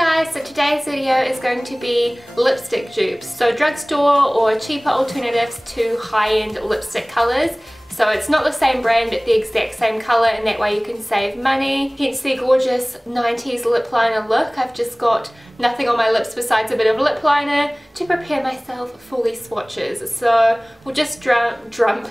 guys, so today's video is going to be lipstick dupes. So drugstore or cheaper alternatives to high-end lipstick colours. So it's not the same brand but the exact same colour and that way you can save money. Hence the gorgeous 90s lip liner look. I've just got nothing on my lips besides a bit of lip liner to prepare myself for these swatches. So we'll just drum, drum,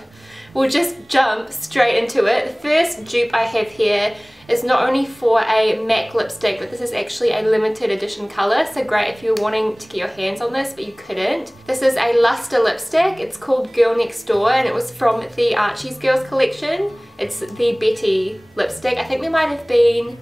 we'll just jump straight into it. The first dupe I have here is not only for a MAC lipstick, but this is actually a limited edition colour, so great if you're wanting to get your hands on this, but you couldn't. This is a Luster lipstick. It's called Girl Next Door, and it was from the Archie's Girls collection. It's the Betty lipstick. I think there might have been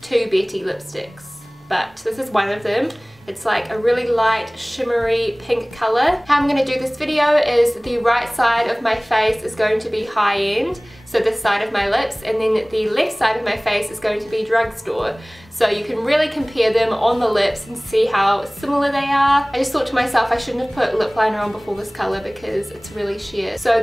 two Betty lipsticks, but this is one of them. It's like a really light shimmery pink colour. How I'm going to do this video is the right side of my face is going to be high end, so this side of my lips, and then the left side of my face is going to be drugstore. So you can really compare them on the lips and see how similar they are. I just thought to myself I shouldn't have put lip liner on before this colour because it's really sheer. So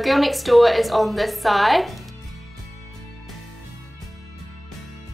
Girl Next Door is on this side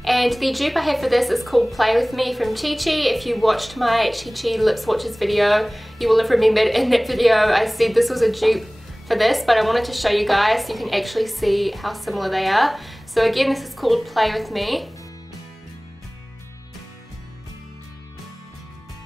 And the dupe I have for this is called Play With Me from Chi Chi. If you watched my Chi Chi lip swatches video, you will have remembered in that video I said this was a dupe for this, but I wanted to show you guys so you can actually see how similar they are. So again, this is called Play With Me.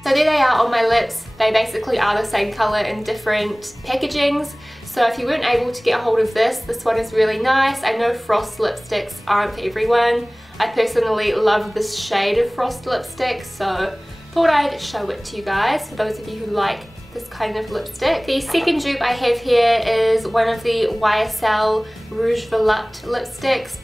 So there they are on my lips. They basically are the same colour in different packagings. So if you weren't able to get a hold of this, this one is really nice. I know Frost lipsticks aren't for everyone. I personally love this shade of Frost lipstick, so thought I'd show it to you guys for those of you who like this kind of lipstick. The second dupe I have here is one of the YSL Rouge Veloute lipsticks,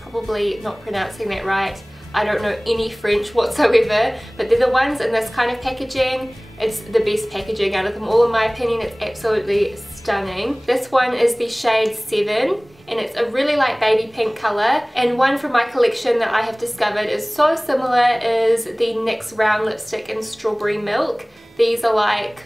probably not pronouncing that right. I don't know any French whatsoever, but they're the ones in this kind of packaging. It's the best packaging out of them all in my opinion. It's absolutely stunning. This one is the shade 7 and it's a really light baby pink colour and one from my collection that I have discovered is so similar is the NYX round lipstick in strawberry milk these are like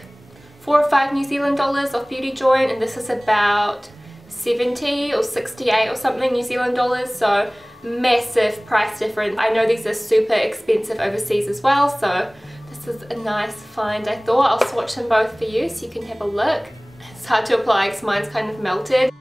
four or five New Zealand dollars off Beauty Joint and this is about 70 or 68 or something New Zealand dollars so massive price difference. I know these are super expensive overseas as well so this is a nice find I thought. I'll swatch them both for you so you can have a look. It's hard to apply because mine's kind of melted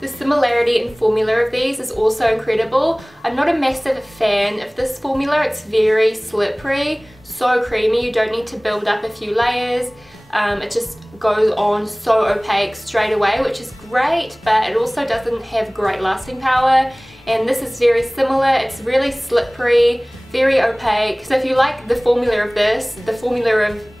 the similarity in formula of these is also incredible. I'm not a massive fan of this formula. It's very slippery, so creamy. You don't need to build up a few layers. Um, it just goes on so opaque straight away, which is great, but it also doesn't have great lasting power. And this is very similar. It's really slippery, very opaque. So if you like the formula of this, the formula of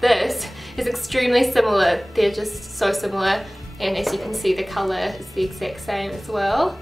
this is extremely similar. They're just so similar and as you can see the colour is the exact same as well.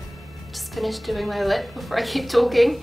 Just finished doing my lip before I keep talking.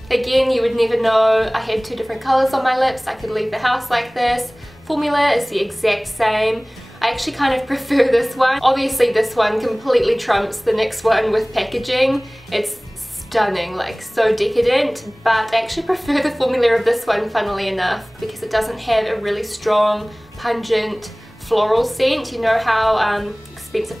Again, you would never know I had two different colours on my lips. I could leave the house like this. Formula is the exact same. I actually kind of prefer this one. Obviously this one completely trumps the next one with packaging. It's stunning, like so decadent, but I actually prefer the formula of this one funnily enough because it doesn't have a really strong, pungent, floral scent. You know how um, expensive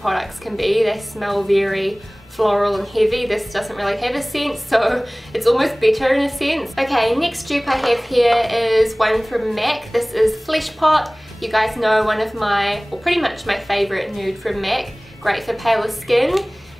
products can be. They smell very floral and heavy. This doesn't really have a scent, so it's almost better in a sense. Okay, next dupe I have here is one from MAC. This is Fleshpot. You guys know one of my, or pretty much my favourite nude from MAC. Great for paler skin.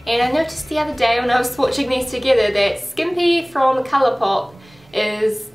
And I noticed the other day when I was swatching these together that Skimpy from Colourpop is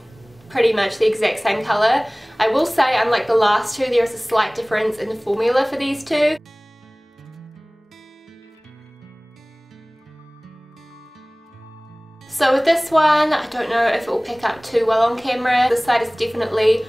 pretty much the exact same colour. I will say, unlike the last two, there is a slight difference in the formula for these two. So with this one, I don't know if it will pick up too well on camera. This side is definitely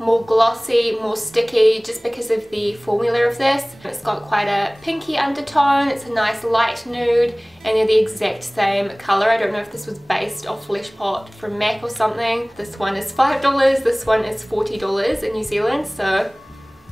more glossy, more sticky just because of the formula of this. It's got quite a pinky undertone, it's a nice light nude and they're the exact same colour. I don't know if this was based off Fleshpot from MAC or something. This one is $5, this one is $40 in New Zealand so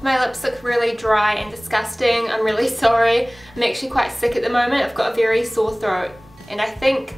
my lips look really dry and disgusting. I'm really sorry. I'm actually quite sick at the moment. I've got a very sore throat and I think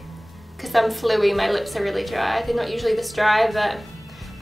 because I'm fluey my lips are really dry. They're not usually this dry but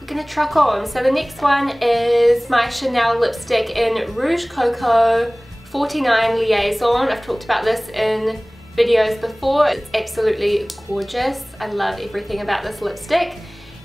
gonna truck on. So the next one is my Chanel lipstick in Rouge Coco 49 Liaison. I've talked about this in videos before. It's absolutely gorgeous. I love everything about this lipstick.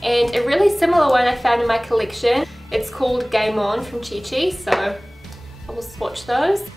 And a really similar one I found in my collection, it's called Game On from Chi Chi, so I will swatch those.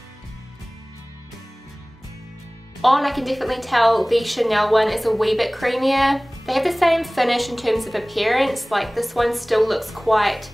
On I can definitely tell the Chanel one is a wee bit creamier. They have the same finish in terms of appearance, like this one still looks quite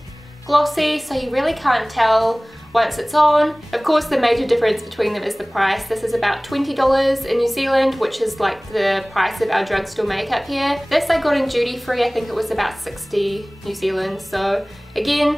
glossy so you really can't tell once it's on. Of course the major difference between them is the price. This is about $20 in New Zealand which is like the price of our drugstore makeup here. This I got in duty free, I think it was about 60 New Zealand so again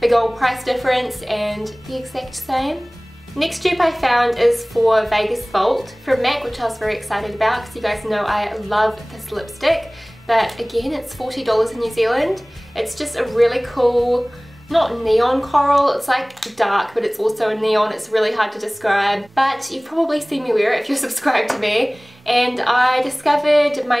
big old price difference and the exact same. Next dupe I found is for Vegas Volt from MAC, which I was very excited about because you guys know I love this lipstick. But again, it's $40 in New Zealand. It's just a really cool, not neon coral, it's like dark, but it's also a neon. It's really hard to describe. But you've probably seen me wear it if you're subscribed to me. And I discovered my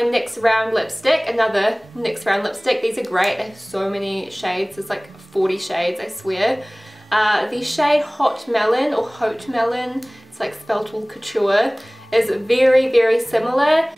NYX Round lipstick, another NYX Round lipstick. These are great. They have so many shades. There's like 40 shades, I swear. Uh, the shade Hot Melon or Haute Melon, it's like spelled all couture, is very, very similar.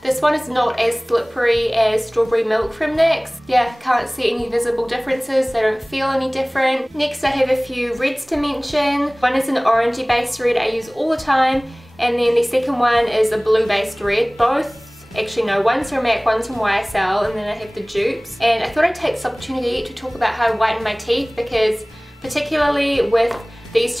This one is not as slippery as Strawberry Milk from NYX. Yeah, can't see any visible differences. They don't feel any different. Next I have a few reds to mention. One is an orangey based red I use all the time and then the second one is a blue based red. Both, actually no, one's from MAC, one's from YSL, and then I have the dupes. And I thought I'd take this opportunity to talk about how I whiten my teeth because particularly with these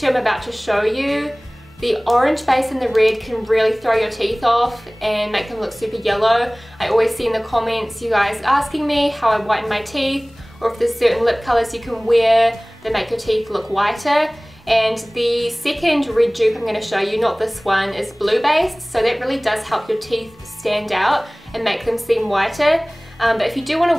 two I'm about to show you, the orange base and the red can really throw your teeth off and make them look super yellow. I always see in the comments you guys asking me how I whiten my teeth or if there's certain lip colours you can wear that make your teeth look whiter. And the second red dupe I'm going to show you, not this one, is blue based. So that really does help your teeth stand out and make them seem whiter. Um, but if you do want to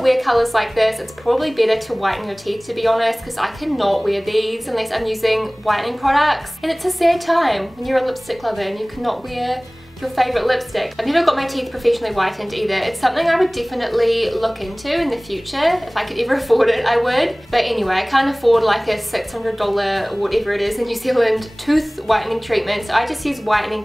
wear colours like this, it's probably better to whiten your teeth to be honest because I cannot wear these unless I'm using whitening products. And it's a sad time when you're a lipstick lover and you cannot wear your favourite lipstick. I've never got my teeth professionally whitened either. It's something I would definitely look into in the future. If I could ever afford it, I would. But anyway, I can't afford like a $600 whatever it is in New Zealand tooth whitening treatment. So I just use whitening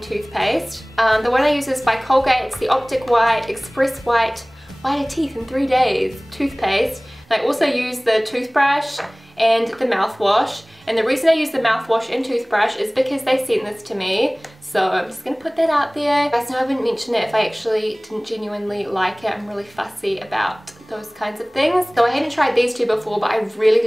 toothpaste. Um, the one I use is by Colgate. It's the Optic White Express White Whiter Teeth in 3 days toothpaste. And I also use the toothbrush and the mouthwash. And the reason I use the mouthwash and toothbrush is because they sent this to me. So I'm just going to put that out there. You guys know I wouldn't mention it if I actually didn't genuinely like it. I'm really fussy about those kinds of things. So I hadn't tried these two before, but I really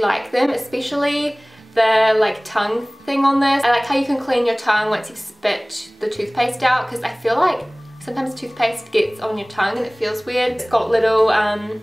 like them, especially the like tongue thing on this. I like how you can clean your tongue once you spit the toothpaste out because I feel like sometimes toothpaste gets on your tongue and it feels weird. It's got little um,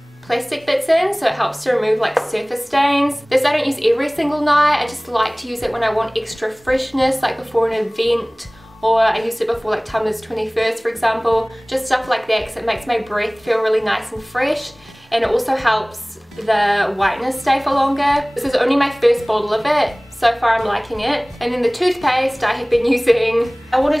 plastic bits in so it helps to remove like surface stains. This I don't use every single night, I just like to use it when I want extra freshness like before an event or I used it before like Tumblr's 21st for example, just stuff like that because it makes my breath feel really nice and fresh and it also helps the whiteness stay for longer. This is only my first bottle of it so far I'm liking it. And then the toothpaste I have been using, I want to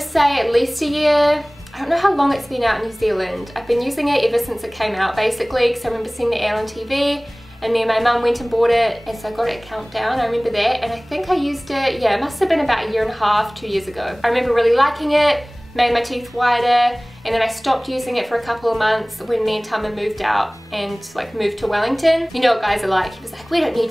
say at least a year, I don't know how long it's been out in New Zealand. I've been using it ever since it came out basically because I remember seeing the ad on TV and then my mum went and bought it and so I got it Countdown, I remember that and I think I used it, yeah it must have been about a year and a half, two years ago. I remember really liking it, made my teeth whiter and then I stopped using it for a couple of months when me and Tama moved out and like moved to Wellington. You know what guys are like, he was like we don't need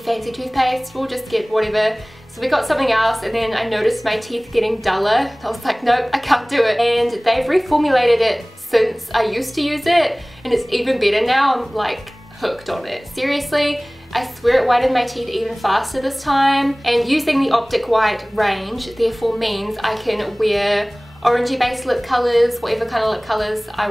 fancy toothpaste, we'll just get whatever so we got something else and then I noticed my teeth getting duller. I was like, nope, I can't do it. And they've reformulated it since I used to use it and it's even better now. I'm like hooked on it. Seriously, I swear it whitened my teeth even faster this time. And using the Optic White range therefore means I can wear orangey based lip colours, whatever kind of lip colours I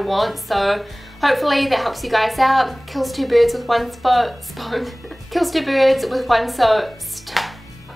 want. So hopefully that helps you guys out. Kills two birds with one spot, spawn. Kills two birds with one so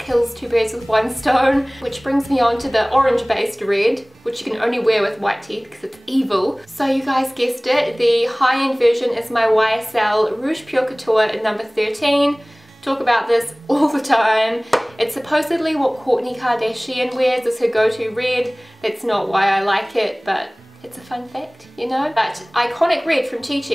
kills two birds with one stone. Which brings me on to the orange based red, which you can only wear with white teeth because it's evil. So you guys guessed it, the high-end version is my YSL Rouge Pure Couture in number 13 talk about this all the time. It's supposedly what Kourtney Kardashian wears as her go-to red. That's not why I like it, but it's a fun fact, you know? But Iconic Red from Chi Chi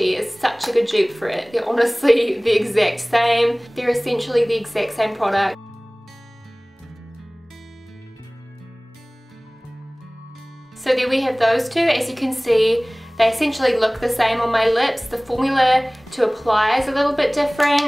is such a good dupe for it. They're honestly the exact same. They're essentially the exact same product. So there we have those two. As you can see, they essentially look the same on my lips. The formula to apply is a little bit different.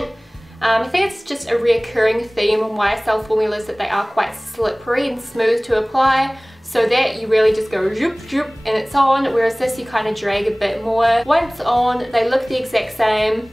Um, I think it's just a reoccurring theme on YSL formulas that they are quite slippery and smooth to apply so that you really just go zoop zoop and it's on whereas this you kind of drag a bit more. Once on they look the exact same.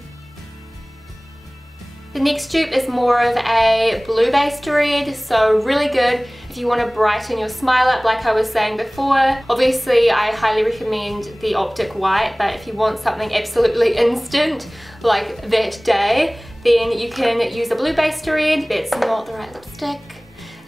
The next dupe is more of a blue based red so really good if you want to brighten your smile up like I was saying before. Obviously I highly recommend the Optic White but if you want something absolutely instant like that day then you can use a blue based red. That's not the right lipstick.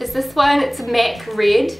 Is this one? It's MAC Red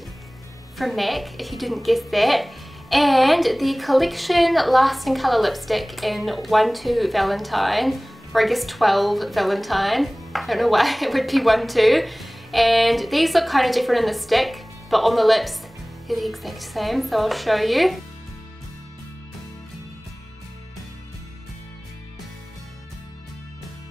from MAC, if you didn't guess that. And the Collection Lasting Colour Lipstick in 1-2 Valentine, or I guess 12 Valentine. I don't know why it would be 1-2. And these look kind of different in the stick, but on the lips they're the exact same, so I'll show you.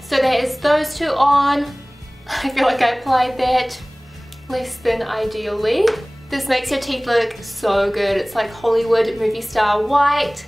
So there is those two on. I feel like I applied that less than ideally. This makes your teeth look so good. It's like Hollywood movie star white.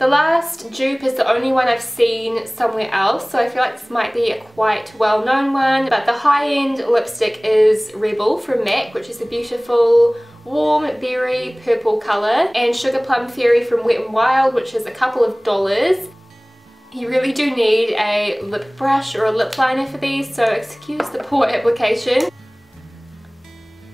The last dupe is the only one I've seen somewhere else, so I feel like this might be a quite well-known one. But the high-end lipstick is Rebel from MAC, which is a beautiful warm berry purple colour and sugar plum fairy from wet n wild which is a couple of dollars. You really do need a lip brush or a lip liner for these so excuse the poor application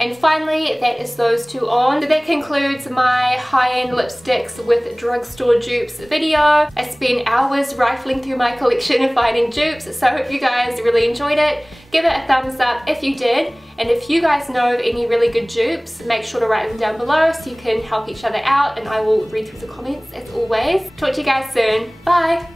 and finally, that is those two on. So that concludes my high-end lipsticks with drugstore dupes video. I spent hours rifling through my collection and finding dupes, so I hope you guys really enjoyed it. Give it a thumbs up if you did. And if you guys know of any really good dupes, make sure to write them down below so you can help each other out and I will read through the comments as always. Talk to you guys soon. Bye!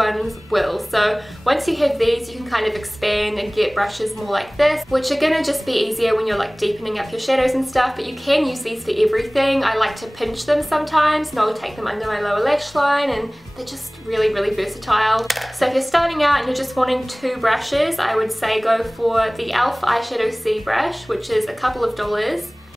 Ones will. So once you have these, you can kind of expand and get brushes more like this, which are gonna just be easier when you're like deepening up your shadows and stuff, but you can use these for everything. I like to pinch them sometimes and I'll take them under my lower lash line and they're just really, really versatile. So if you're starting out and you're just wanting two brushes, I would say go for the e.l.f. eyeshadow C brush, which is a couple of dollars.